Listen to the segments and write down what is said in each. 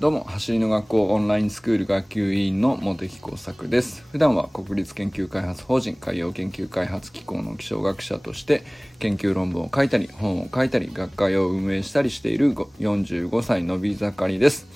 どうも走りの学校オンラインスクール学級委員の茂木耕作です。普段は国立研究開発法人海洋研究開発機構の気象学者として研究論文を書いたり本を書いたり学会を運営したりしている45歳のび盛りです。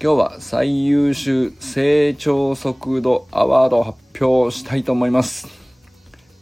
今日は最優秀成長速度アワードを発表したいと思います。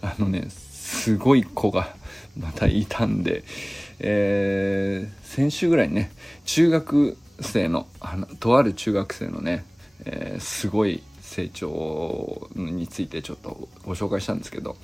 あのねすごい子がまたいたんで、えー、先週ぐらいね中学生のとある中学生のね、えー、すごい成長についてちょっとご紹介したんですけど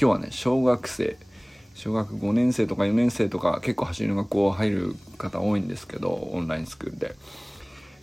今日はね小学生小学5年生とか4年生とか結構走りの学校入る方多いんですけどオンラインスクールで、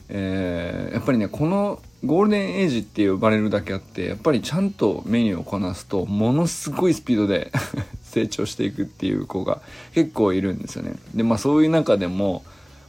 えー、やっぱりねこのゴールデンエイジって呼ばれるだけあってやっぱりちゃんとメニューをこなすとものすごいスピードで 成長していくっていう子が結構いるんですよね。でまあそういう中でも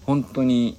本当に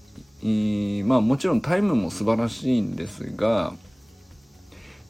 まあもちろんタイムも素晴らしいんですが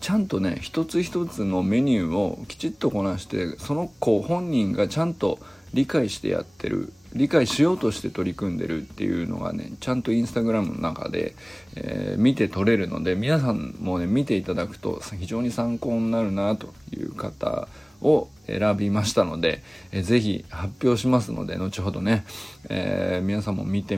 ちゃんとね一つ一つのメニューをきちっとこなしてその子本人がちゃんと理解してやってる理解しようとして取り組んでるっていうのがねちゃんとインスタグラムの中で、えー、見て取れるので皆さんもね見ていただくと非常に参考になるなという方を選びましたので、えー、ぜひ発表しますので後ほどね、えー、皆さんも見て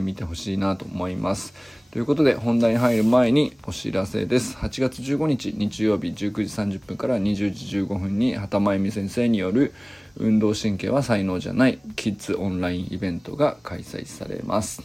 みてほしいなと思います。ということで本題に入る前にお知らせです。8月15日日曜日19時30分から20時15分に畑真由美先生による運動神経は才能じゃないキッズオンラインイベントが開催されます。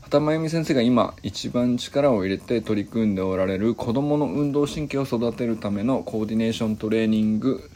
畑真由美先生が今一番力を入れて取り組んでおられる子どもの運動神経を育てるためのコーディネーショントレーニング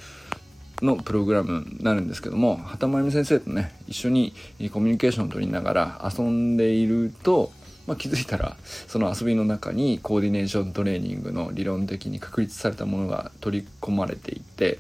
のプログラムになるんですけども畑真由美先生とね一緒にコミュニケーションを取りながら遊んでいると、まあ、気づいたらその遊びの中にコーディネーショントレーニングの理論的に確立されたものが取り込まれていて、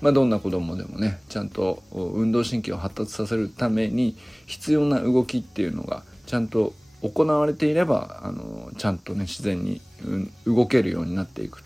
まあ、どんな子供でもねちゃんと運動神経を発達させるために必要な動きっていうのがちゃんと行われていればあのちゃんとね自然に、うん、動けるようになっていく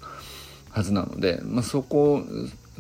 はずなので、まあ、そこ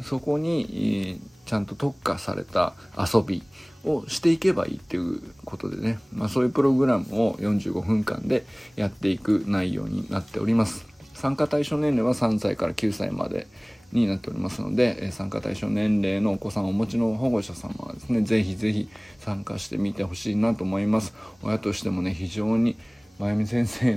そこにちゃんと特化された遊びをしていけばいいっていうことでね、まあ、そういうプログラムを45分間でやっていく内容になっております。参加対象年齢は3歳から9歳までになっておりますので参加対象年齢のお子さんをお持ちの保護者様はですね是非是非参加してみてほしいなと思います。親としてもね非常に真由美先生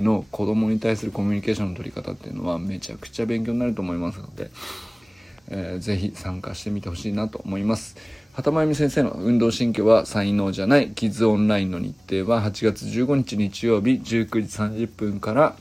の子供に対するコミュニケーションの取り方っていうのはめちゃくちゃ勉強になると思いますのでえー、ぜひ参加してみてほしいなと思います。畑真由美先生の運動神経は才能じゃないキッズオンラインの日程は8月15日日曜日19時30分から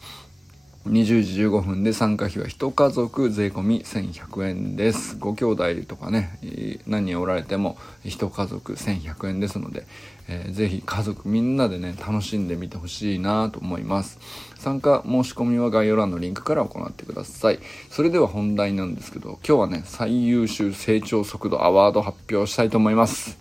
20時15分で参加費は1家族税込1100円です。ご兄弟とかね、何人おられても1家族1100円ですので、えー、ぜひ家族みんなでね、楽しんでみてほしいなと思います。参加申し込みは概要欄のリンクから行ってください。それでは本題なんですけど、今日はね、最優秀成長速度アワード発表したいと思います。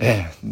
ええ、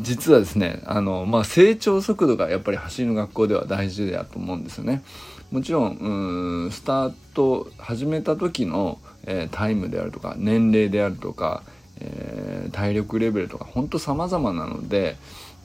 実はですねあの、まあ、成長速度がやっぱり走りの学校では大事だと思うんですよね。もちろんうんスタート始めた時の、えー、タイムであるとか年齢であるとか、えー、体力レベルとか本当様々なので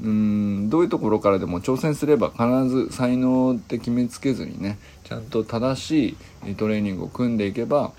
うんどういうところからでも挑戦すれば必ず才能って決めつけずにねちゃんと正しいトレーニングを組んでいけば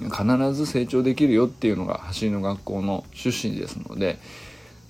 必ず成長できるよっていうのが走りの学校の趣旨ですので、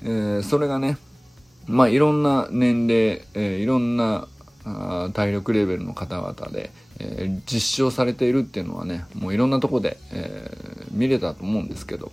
えー、それがねまあいろんな年齢、えー、いろんなあ体力レベルの方々で、えー、実証されているっていうのはねもういろんなとこで、えー、見れたと思うんですけど、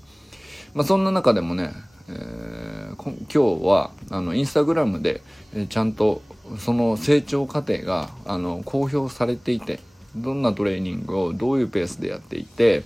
まあ、そんな中でもね、えー、今日はあのインスタグラムで、えー、ちゃんとその成長過程があの公表されていてどんなトレーニングをどういうペースでやっていて、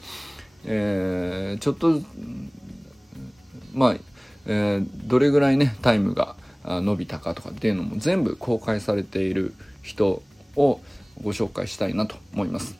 えー、ちょっとまあ、えー、どれぐらいねタイムが伸びたかとかっていうのも全部公開されている人をご紹介したいなと思います。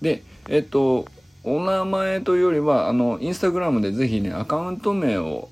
でえっ、とお名前というよりはあのインスタグラムで是非ねアカウント名を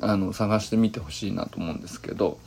あの探してみてほしいなと思うんですけど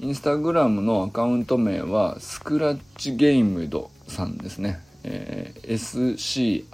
インスタグラムのアカウント名はスクラッチゲームドさんですね、えー、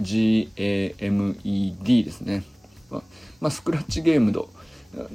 SCRATCHGAMED ですね、ま、まあ、スクラッチゲームド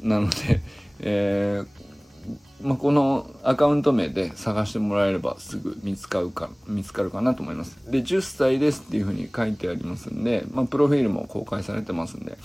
なので、えーまあ、このアカウント名で探してもらえればすぐ見つかるか見つかるかなと思います。で10歳ですっていうふうに書いてありますんで、まあ、プロフィールも公開されてますんで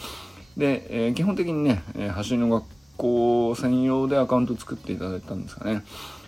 で、えー、基本的にね、えー、走りの学校専用でアカウント作っていただいたんですかね。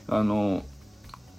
あの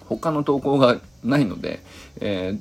他の投稿がないので、え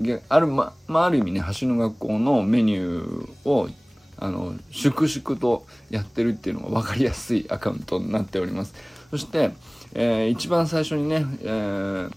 ー、あるま、まあ、ある意味ね走りの学校のメニューをあの粛々とやってるっていうのが分かりやすいアカウントになっております。そして、えー、一番最初にね、えー、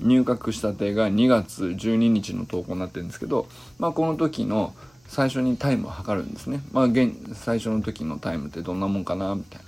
入学したてが2月12日の投稿になってるんですけど、まあ、この時の最初にタイムを測るんですね、まあ、現最初の時のタイムってどんなもんかなみたいな。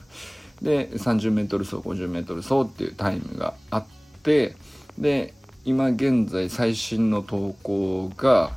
で 30m 走 50m 走っていうタイムがあってで今現在最新の投稿が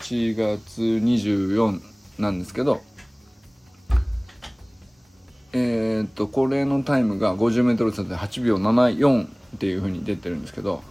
7月24なんですけどえー、っとこれのタイムが 50m 走で8秒74っていう風に出てるんですけど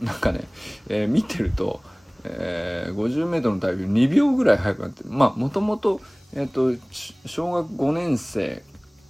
なんかね、えー、見てると、えー、50m のタイム2秒ぐらい速くなってまあもともと,、え、っと小学5年生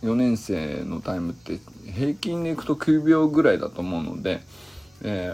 4年生のタイムって平均でいくと9秒ぐらいだと思うので、え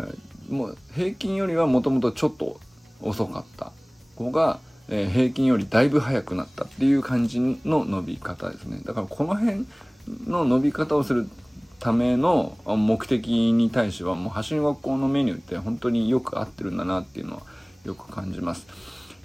ー、もう平均よりはもともとちょっと遅かった。子がえー、平均よりだいぶ速くなったっていう感じの伸び方ですね。だからこの辺の伸び方をするための目的に対してはもう走り学校のメニューって本当によく合ってるんだなっていうのはよく感じます。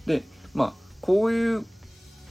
でまあこういう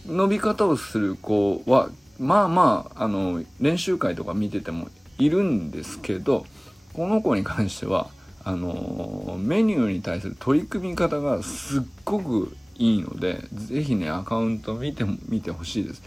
伸び方をする子はまあまああの練習会とか見ててもいるんですけどこの子に関してはあのメニューに対する取り組み方がすっごくいいので是非ねアカウント見てみてほしいです。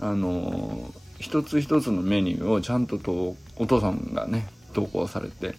あの一つ一つのメニューをちゃんととお父さんがね投稿されて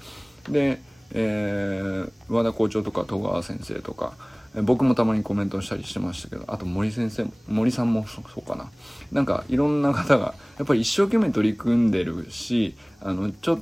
で、えー、和田校長とか戸川先生とかえ僕もたまにコメントしたりしてましたけどあと森先生森さんもそうかな。なんかいろんな方がやっぱり一生懸命取り組んでるしあのちょっ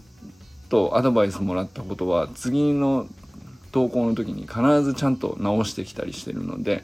とアドバイスもらったことは次の投稿の時に必ずちゃんと直してきたりしてるので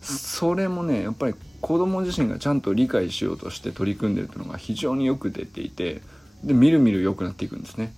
それもねやっぱり子供自身がちゃんと理解しようとして取り組んでるというのが非常によく出ていてでみるみる良くなっていくんですね。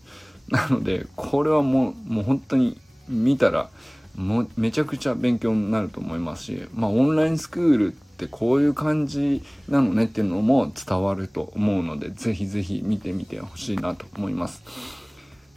なのでこれはもうもう本当に見たらもうめちゃくちゃ勉強になると思いますしまあオンラインスクールってこういう感じなのねっていうのも伝わると思うので是非是非見てみてほしいなと思います。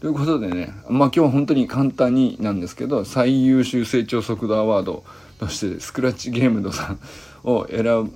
ということでね、まあ今日は本当に簡単になんですけど、最優秀成長速度アワードとしてスクラッチゲームドさんを選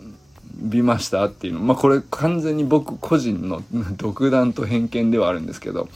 びましたっていうの。まあこれ完全に僕個人の独断と偏見ではあるんですけど、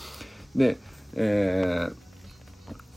で、え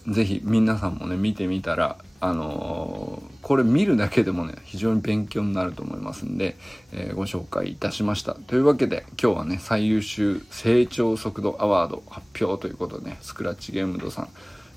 ー、ぜひ皆さんもね、見てみたら、あのー、これ見るだけでもね非常に勉強になると思いますんで、えー、ご紹介いたしましたというわけで今日はね最優秀成長速度アワード発表ということでねスクラッチゲームドさん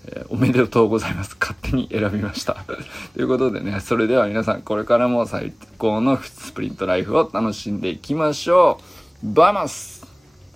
え、おめでとうございます。勝手に選びました。ということでね、それでは皆さん、これからも最高のスプリントライフを楽しんでいきましょう。バマス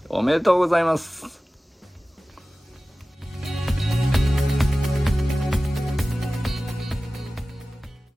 おめでとうございます。